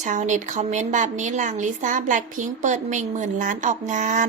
ชาวเน็ตคอมเมนต์แบบนี้หลังลิซ่าแบล็คพิงค์เปิดเม่งหมื่นล้านออกงาน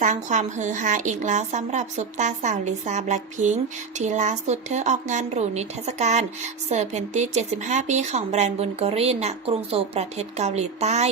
สร้างความฮือฮาอีกแล้วสำหรับซุปตาสาวลิซ่าแบล็คพิงค์ที่ล่าสุดเธอออกงานหรูนิทรรศการเซอร์เพนตี้ 75 ปีของแบรนด์บุลกอรีณกรุงโซลประเทศเกาหลีใต้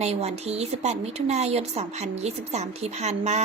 ในวันที่ 28 มิถุนายน 2023 ที่ผ่านมา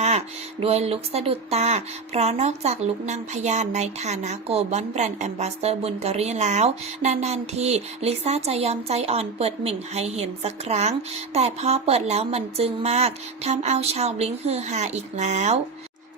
ด้วยลุคสะดุดตา เพราะนอกจากลุคนางพญานในฐานะโกลบอลแบรนด์แอมบาสเตอร์บุลกอรีแล้วนานๆทีลิซ่าจะยอมใจอ่อนเปิดหมิ่งให้เห็นสักครั้ง แต่พอเปิดแล้วมันจึงมากทำเอาชาวบลิงก์ฮือฮาอีกแล้ว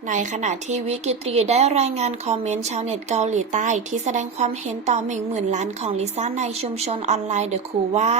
ในขณะที่วิกิตรีได้รายงานคอมเมนต์ชาวเน็ตเกาหลีใต้ที่แสดงความเห็นต่อเหม่งหมื่นล้านของลิซ่าในชุมชนออนไลน์เดอะคูว่า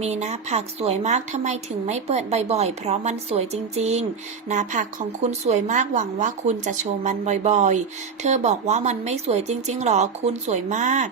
มีหน้าผากสวยมากทำไมถึงไม่เปิดบ่อยๆ เพราะมันสวยจริงๆ หน้าผากของคุณสวยมากหวังว่าคุณจะโชว์มันบ่อยๆ เธอบอกว่ามันไม่สวยจริงๆหรอคุณสวยมาก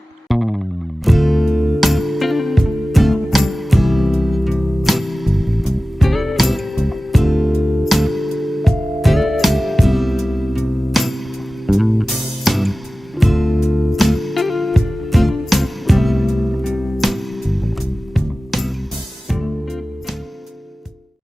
Mm-hmm.